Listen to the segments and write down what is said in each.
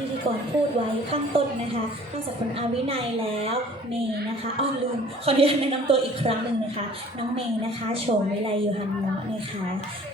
พิธีกรพูดไว้ข้างต้นนะคะนอกจากคุณอาวินัยแล้วเมย์นะคะอ้อลืมขออนุญาตแนะนำตัวอีกครั้งหนึ่งนะคะ น้องเมย์นะคะโฉมวิไลยูฮันเนาะนะคะ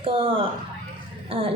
ก็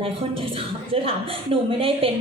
หลายคนจะถามจะถามหนูไม่ได้เป็น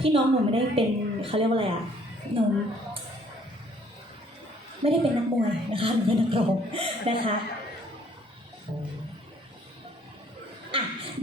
พี่น้องหนูไม่ได้เป็นเขาเรียกว่าอะไรอะหนูไม่ได้เป็นนักมวยนะคะหนูเป็นนักร้องนะคะ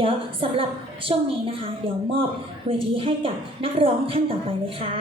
ดี๋ยวสำหรับช่วงนี้นะคะ เดี๋ยวมอบเวทีให้กับนักร้องท่านต่อไปเลยค่ะ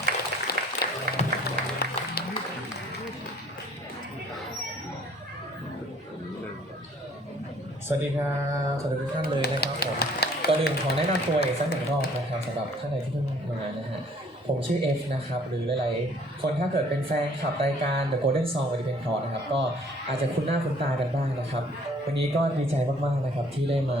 สวัสดีครับสวัสดีทุกท่านเลยนะครับผมก่อนอื่นขอแนะนำตัวเองสักหนึ่งรอบนะครับสำหรับท่านใดที่เพิ่งมานะฮะ ผมชื่อ F นะครับ หรือหลายๆคนถ้าเกิดเป็นแฟนคลับรายการ The Golden Song วันนี้เป็นพอนะครับ ก็อาจจะคุ้นหน้าคุ้นตากันบ้างนะครับ วันนี้ก็ดีใจมากๆนะครับที่ได้มา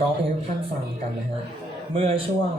ร้องเพลงทุกท่านฟังกันนะฮะเมื่อช่วง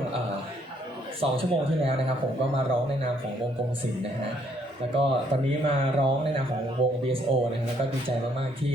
สองชั่วโมงที่แล้วนะครับ ผมก็มาร้องในนามของวงกงศิลป์นะฮะแล้วก็ตอนนี้มาร้องในนามของวง BSO นะฮะแล้วก็ดีใจมากๆที่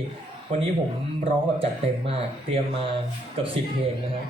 วันนี้ผมร้องแบบจัดเต็มมาก เตรียมมาเกือบสิบเพลงนะฮะ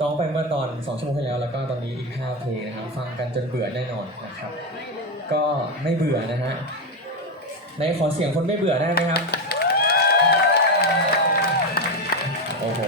ร้องไปเมื่อตอน 2 ชั่วโมงที่แล้ว แล้วก็ตอนนี้อีก 5 เพลงนะครับ ฟังกันจนเบื่อแน่นอนนะครับ ก็ไม่เบื่อนะฮะในขอเสียงคนไม่เบื่อได้ไหมครับ โอ้โห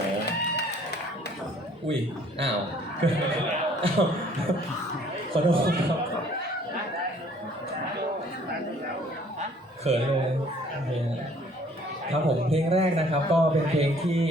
อุ้ย อ้าวอ้าวขอโทษครับเขินเลยโอเคฮะครับผมเพลงแรกนะครับ ก็เป็นเพลงที่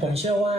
ผมเชื่อว่า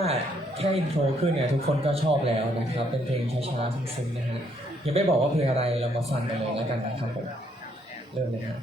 แค่อินโทรขึ้นเนี่ยทุกคนก็ชอบแล้วนะครับ เป็นเพลงช้าๆซึ้งๆนะฮะยังไม่บอกว่าเพลงอะไรเรามาฟังกันเลยแล้วกันนะครับผมเริ่มเลยครับ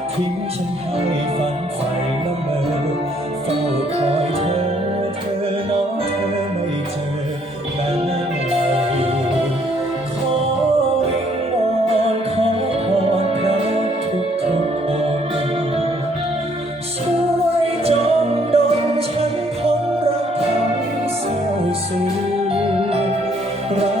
รัก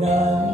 now.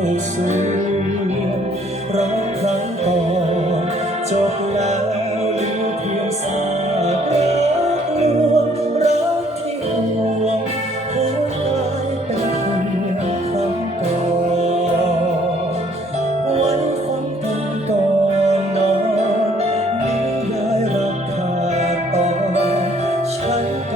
I'll say.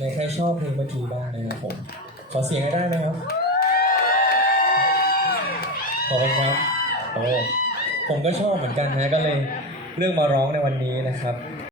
ในใครชอบเพลงเมื่อกี้บ้างนะครับผม ขอเสียงให้ได้นะครับ ขอบคุณครับ โอ้ ผมก็ชอบเหมือนกันนะ ก็เลยเลือกมาร้องในวันนี้นะครับ